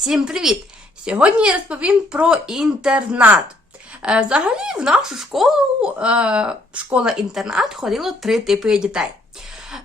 Всім привіт! Сьогодні я розповім про інтернат. Е, Взагалі, в нашу школу, е, школа-інтернат, ходило три типи дітей.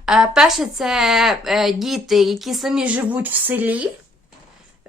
Е, Перше, це діти, які самі живуть в селі.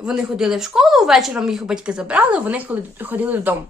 Вони ходили в школу, вечором їх батьки забрали, вони ходили додому.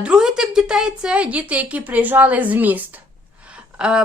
Другий тип дітей це діти, які приїжджали з міст.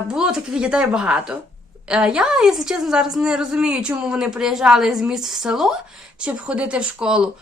Було таких дітей багато. Е, Я, якщо чесно, зараз не розумію, чому вони приїжджали з міст в село, щоб ходити в школу.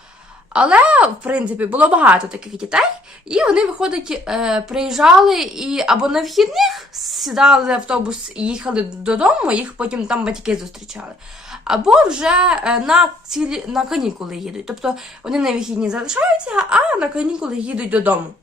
Але, в принципі, було багато таких дітей, і вони, виходить, е, приїжджали і або на вихідних сідали в автобус і їхали додому, їх потім там батьки зустрічали. Або вже е, на цілі на канікули їдуть. Тобто вони на вихідні залишаються, а на канікули їдуть додому.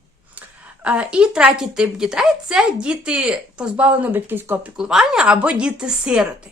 Е, І третій тип дітей це діти позбавлені батьківського піклування або діти-сироти.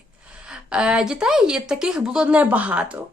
Е, Дітей таких було небагато.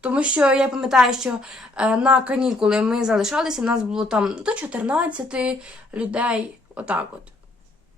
Тому що я пам'ятаю, що е, на канікули ми залишалися, нас було там до 14 людей. Отак от.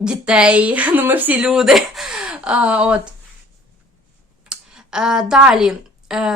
Дітей, ну ми всі люди. А, от. Е, далі.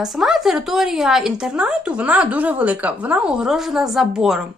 Сама територія інтернату вона дуже велика. Вона огорожена забором.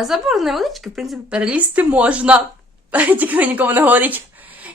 Забор невеличкий, в принципі, перелізти можна. Тільки нікому не говоріть.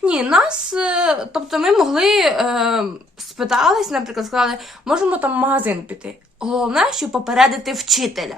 Ні, нас, е, тобто ми могли е, спитались, наприклад, сказали, можемо там в магазин піти. Головне, щоб попередити вчителя.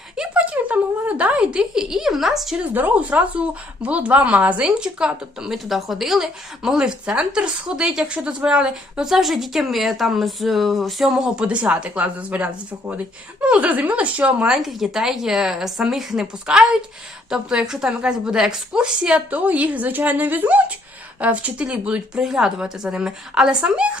І потім він там говорить, да, йди. І в нас через дорогу зразу було два магазинчика. Тобто ми туди ходили, могли в центр сходити, якщо дозволяли. Ну це вже дітям е, там з е, 7 по 10 клас дозволяється заходити. Ну, зрозуміло, що маленьких дітей е, самих не пускають. Тобто, якщо там якась буде екскурсія, то їх, звичайно, візьмуть. е, Вчителі будуть приглядувати за ними, але самих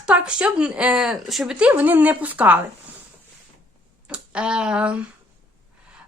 так, щоб, е, щоб іти, вони не пускали. Е,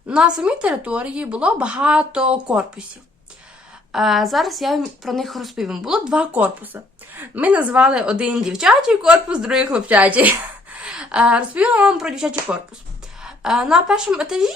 на самій території було багато корпусів. Е, зараз я вам про них розповім. Було два корпуси. Ми назвали один дівчачий корпус, другий хлопчачий. Е, розповім вам про дівчачий корпус. Е, на першому етажі,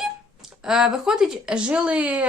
виходить, жили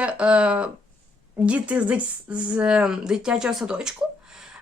діти з, дит- з дитячого садочку.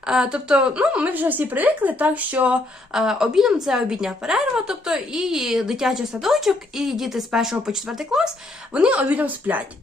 Е, Тобто, ну, ми вже всі привикли, так що е, обідом це обідня перерва, тобто і дитячий садочок, і діти з 1 по 4 клас, вони обідом сплять.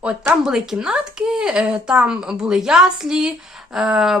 От там були кімнатки, е, там були яслі,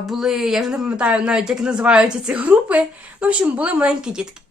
були, я вже не пам'ятаю навіть, як називаються ці групи. Ну, в общем, були маленькі дітки.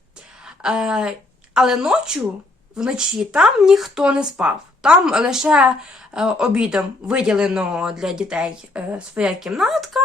Але ночу, вночі, там ніхто не спав. Там лише обідом виділено для дітей своя кімнатка.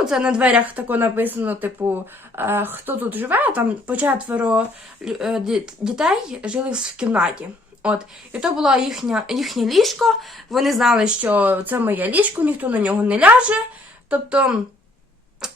Ну, це на дверях тако написано, типу, е, хто тут живе, там по четверо е, дітей жили в кімнаті. От, і то було їхня, їхнє ліжко. Вони знали, що це моє ліжко, ніхто на нього не ляже. Тобто,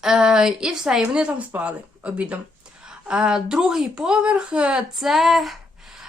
е, і все, і вони там спали обідом. Е, другий поверх е, це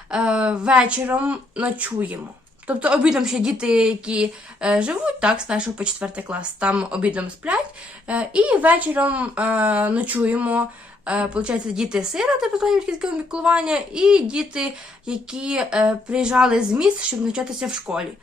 е, вечором ночуємо. Тобто обідом ще діти, які е, живуть, так, з 1 по 4 клас, там обідом сплять. Е, і вечором е, ночуємо. Е, Получається, діти сироти позбавлені батьківського піклування і діти, які е, приїжджали з міст, щоб навчатися в школі.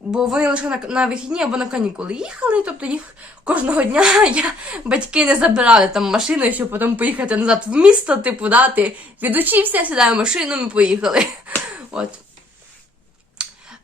Бо вони лише на, на вихідні або на канікули їхали, тобто їх кожного дня я, батьки не забирали там машиною, щоб потім поїхати назад в місто, типу, да, ти відучився, сідає в машину, ми поїхали. От.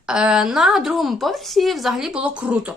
Е, на другому поверсі взагалі було круто.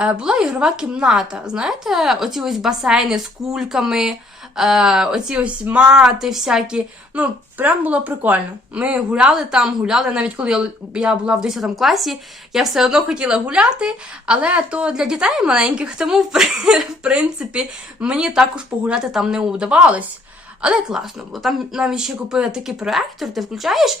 Е, була ігрова кімната. Знаєте, оці ось басейни з кульками, е, оці ось мати всякі. Ну, прям було прикольно. Ми гуляли там, гуляли, навіть коли я, була в 10 класі, я все одно хотіла гуляти, але то для дітей маленьких, тому в принципі мені також погуляти там не удавалось. Але класно було. Там навіть ще купили такий проектор, ти включаєш,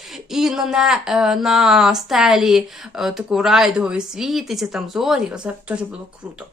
і на, не, е, на стелі е, таку райдові світиться, там зорі, це теж було круто.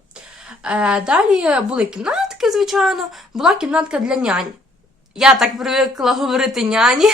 Е, далі були кімнатки, звичайно, була кімнатка для нянь. Я так привикла говорити няні,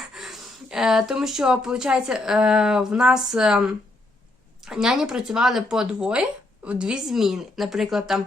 тому що, виходить, в нас. Няні працювали по двоє в дві зміни. Наприклад, там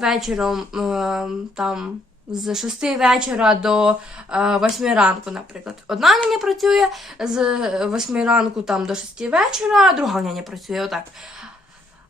вечором е, там, з 6 вечора до е, 8 ранку, наприклад. Одна няня працює з 8 ранку там, до 6 вечора, друга няня працює отак.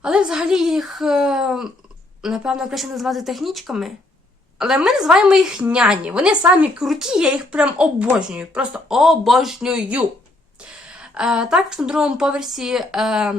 Але взагалі їх, е, напевно, краще назвати технічками. Але ми називаємо їх няні. Вони самі круті, я їх прям обожнюю. Просто обожнюю. Е, також на другому поверсі е,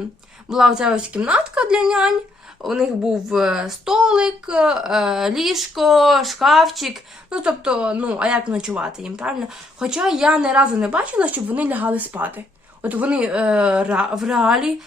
була оця ось кімнатка для нянь. У них був е, столик, е, ліжко, шкафчик. Ну, тобто, ну, а як ночувати їм, правильно? Хоча я ні разу не бачила, щоб вони лягали спати. От вони е, в реалі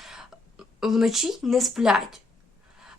вночі не сплять.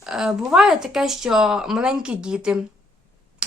Е, буває таке, що маленькі діти,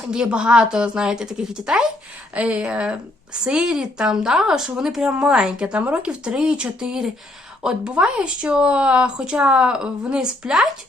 є багато, знаєте, таких дітей, е, сирі там, да, що вони прям маленькі, там років 3-4. От буває, що хоча вони сплять,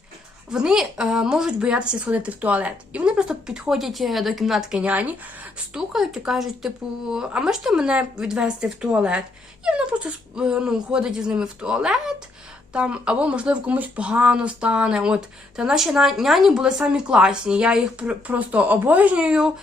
вони е, можуть боятися сходити в туалет. І вони просто підходять е, до кімнатки няні, стукають і кажуть, типу, а можете мене відвести в туалет? І вона просто е, ну, ходить з ними в туалет. Там, або, можливо, комусь погано стане. От. Та наші няні були самі класні. Я їх пр- просто обожнюю.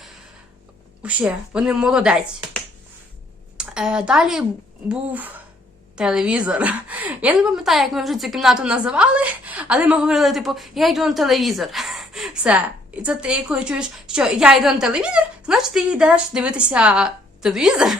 Вообще, вони молодець. Е, далі був телевізор. Я не пам'ятаю, як ми вже цю кімнату називали, але ми говорили, типу, я йду на телевізор. Все. І це ти, коли чуєш, що я йду на телевізор, значить ти йдеш дивитися телевізор.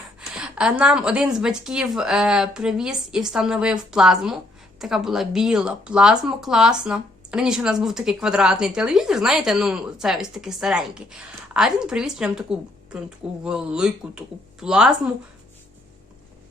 Е, Нам один з батьків е, привіз і встановив плазму. Така була біла плазма класна. Раніше в нас був такий квадратний телевізор, знаєте, ну це ось такий старенький. А він привіз прям таку, прям таку велику таку плазму.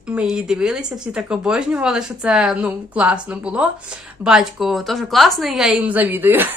Ми її дивилися, всі так обожнювали, що це ну, класно було. Батько теж класний, я їм завідую.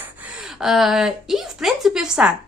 Е, і, в принципі, все.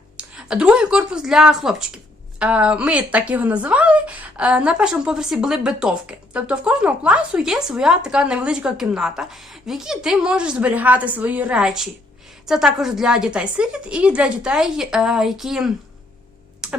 Другий корпус для хлопчиків. Е, ми так його називали. Е, на першому поверсі були битовки. Тобто в кожного класу є своя така невеличка кімната, в якій ти можеш зберігати свої речі. Це також для дітей-сиріт і для дітей, е, які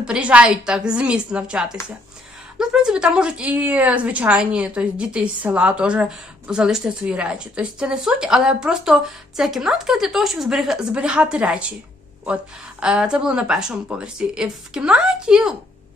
приїжджають так з міст навчатися. Ну, в принципі, там можуть і звичайні, тобто діти з села теж залишити свої речі. Тобто це не суть, але просто ця кімнатка для того, щоб зберіга- зберігати речі. От е, це було на першому поверсі. І В кімнаті,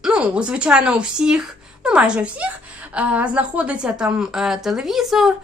ну, звичайно, у всіх, ну майже у всіх, е, знаходиться там е, телевізор,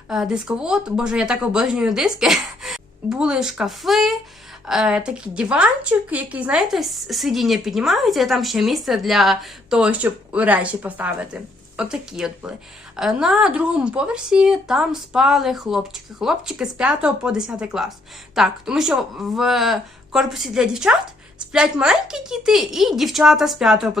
дисковод. Боже, я так обожнюю диски. Були шкафи, е, такий диванчик, який, знаєте, сидіння піднімаються, і там ще місце для того, щоб речі поставити. Отакі от були. Е, На другому поверсі там спали хлопчики. Хлопчики з 5 по 10 клас. Так, тому що в корпусі для дівчат сплять маленькі діти і дівчата з 5 по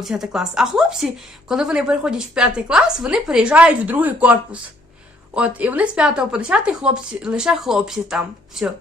10 клас. А хлопці, коли вони переходять в 5 клас, вони переїжджають в другий корпус. От, і вони з 5 по 10 хлопці, лише хлопці там. Все.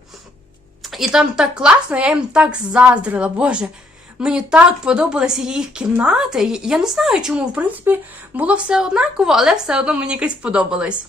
І там так класно, я їм так заздрила, боже. Мені так подобалися їх кімнати. Я не знаю чому, в принципі, було все однаково, але все одно мені якось подобалось.